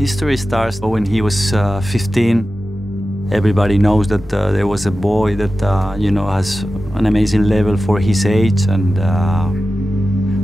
History starts when he was uh, 15. Everybody knows that uh, there was a boy that uh, you know has an amazing level for his age, and uh,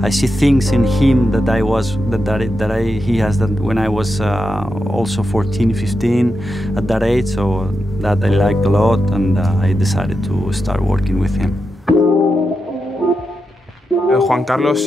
I see things in him that I was that that, that I, he has that when I was uh, also 14, 15 at that age. So that I liked a lot, and uh, I decided to start working with him. Juan Carlos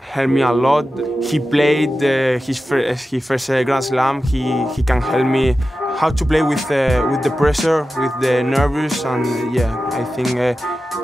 helped me a lot. He played uh, his, fir his first uh, Grand Slam. He, he can help me how to play with, uh, with the pressure, with the nervous, and yeah, I think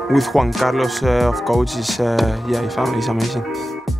with Juan Carlos of coach is yeah, it's amazing.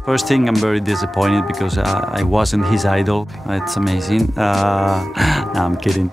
First thing, I'm very disappointed because I wasn't his idol. It's amazing. no, I'm kidding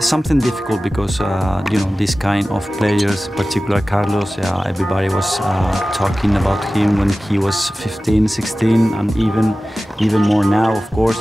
something difficult because uh, you know this kind of players, particular Carlos, yeah, everybody was uh, talking about him when he was 15, 16, and even even more now, of course.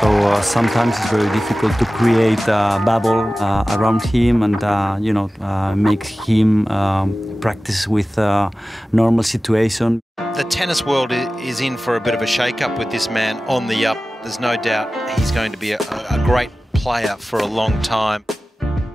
So uh, sometimes it's very difficult to create a bubble uh, around him and uh, you know uh, make him um, practice with a normal situation. The tennis world is in for a bit of a shake-up with this man on the up. There's no doubt he's going to be a, a great player for a long time.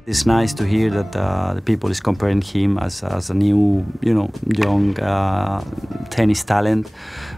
It's nice to hear that uh, the people is comparing him as, as a new, you know, young uh, tennis talent.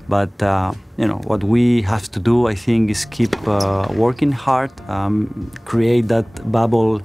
But uh, you know what we have to do, I think, is keep uh, working hard, um, create that bubble.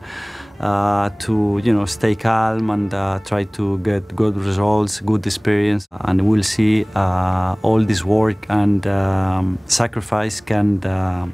Uh, to you know stay calm and uh, try to get good results, good experience, and we'll see uh, all this work and um, sacrifice can uh,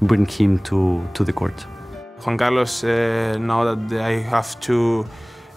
bring him to to the court. Juan Carlos, uh, now that I have to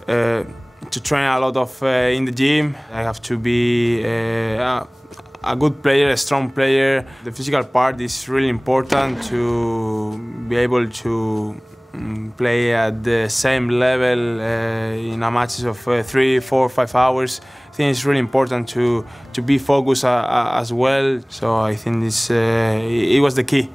uh, to train a lot of in the gym, I have to be a good player, a strong player. The physical part is really important to be able to Mm, play at the same level uh, in a matches of uh, three, four, five hours. I think it's really important to to be focused uh, as well. So I think this it was the key.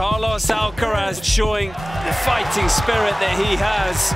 Carlos Alcaraz showing the fighting spirit that he has.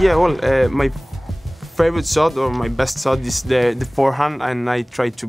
Yeah, well, uh, my favorite shot or my best shot is the, the forehand, and I try to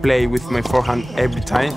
play with my forehand every time.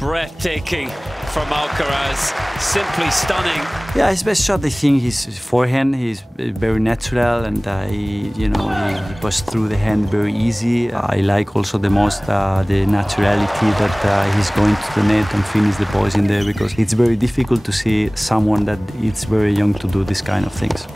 Breathtaking from Alcaraz. Simply stunning. Yeah, his best shot, I think, his forehand. He's very natural and uh, he, you know, he, he pushes through the hand very easy. I like also the most uh, the naturality that uh, he's going to the net and finish the points in there because it's very difficult to see someone that is very young to do this kind of things.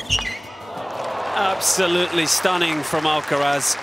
Absolutely stunning from Alcaraz.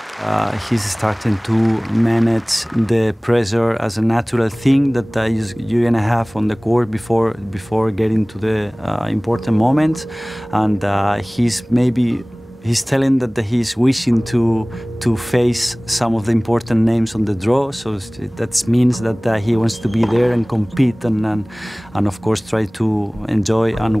Uh, he's starting to manage the pressure as a natural thing that uh, you're gonna have on the court before before getting to the uh, important moments, and uh, he's maybe he's telling that he's wishing to to face some of the important names on the draw. So that means that uh, he wants to be there and compete and, and and, of course try to enjoy and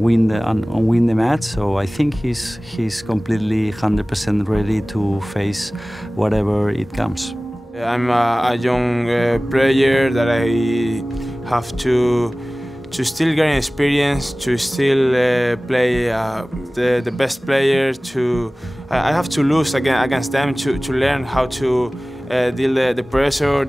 win the and, and win the match. So I think he's he's completely 100% ready to face whatever it comes. I'm a, a young uh, player that I have to to still gain experience, to still uh, play uh, the, the best player, to I have to lose again against them to, to learn how to uh, deal the, the pressure,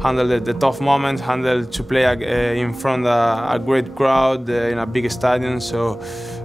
handle the, the, tough moments, handle to play uh, in front of a great crowd uh, in a big stadium. So,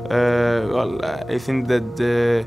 uh, well, I think that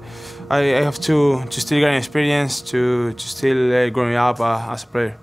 I, I, have to, to still gain experience, to, to still growing up as a player.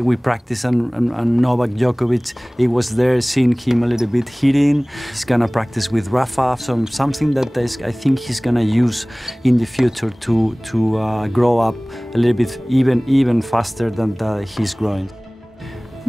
We practice and, Novak Djokovic, he was there seeing him a little bit hitting. He's gonna practice with Rafa, so something that is, I think he's gonna use in the future to, to uh, grow up a little bit even, even faster than he's growing.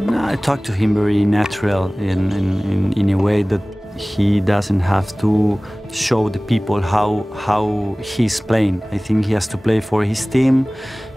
I talk to him very natural in, in, in, in a way that he doesn't have to show the people how how he's playing. I think he has to play for his team,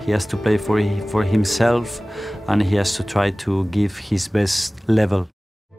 he has to play for for himself, and he has to try to give his best level.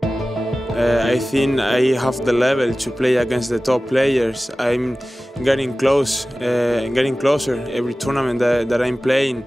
Uh, I think I have the level to play against the top players. I'm getting close, uh, getting closer every tournament that, that I'm playing.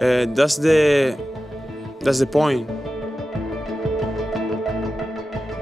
Uh, that's the that's the point.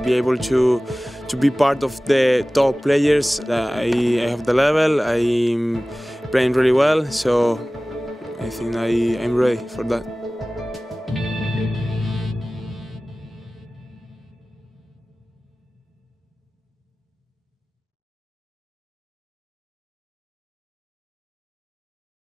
Be able to to be part of the top players. Uh, I, I have the level. I'm playing really well, so I think I, I'm ready for that.